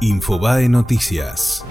Infobae Noticias.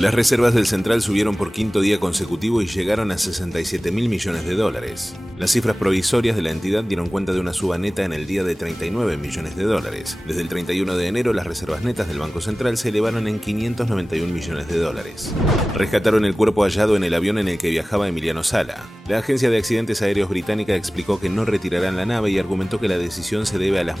Las reservas del central subieron por quinto día consecutivo y llegaron a 67 mil millones de dólares. Las cifras provisorias de la entidad dieron cuenta de una suba neta en el día de 39 millones de dólares. Desde el 31 de enero, las reservas netas del Banco Central se elevaron en 591 millones de dólares. Rescataron el cuerpo hallado en el avión en el que viajaba Emiliano Sala. La Agencia de Accidentes Aéreos Británica explicó que no retirarán la nave y argumentó que la decisión se debe a las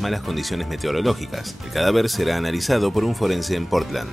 malas condiciones meteorológicas. El cadáver será analizado por un forense en Portland.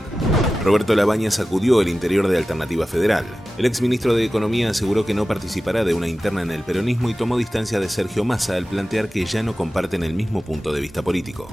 Roberto Labaña sacudió el interior de Alternativa Federal. El exministro de Economía aseguró que no participará de una interna en el peronismo y tomó distancia de Sergio Massa al plantear que ya no comparten el mismo punto de vista político.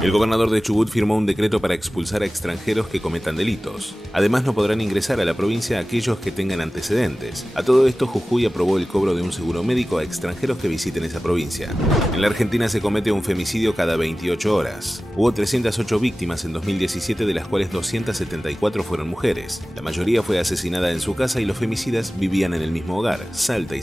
El gobernador de Chubut firmó un decreto para expulsar a extranjeros que cometan delitos. Además, no podrán ingresar a la provincia aquellos que tengan antecedentes. A todo esto, Jujuy aprobó el cobro de un seguro médico a extranjeros que visiten esa provincia. En la Argentina se comete un femicidio cada 28 horas. Hubo 308 víctimas en 2017, de las cuales 270 cuatro fueron mujeres. La mayoría fue asesinada en su casa y los femicidas vivían en el mismo hogar. Salta y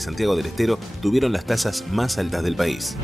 Santiago del Estero tuvieron las tasas más altas del país.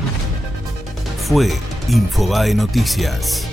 Fue Infobae Noticias.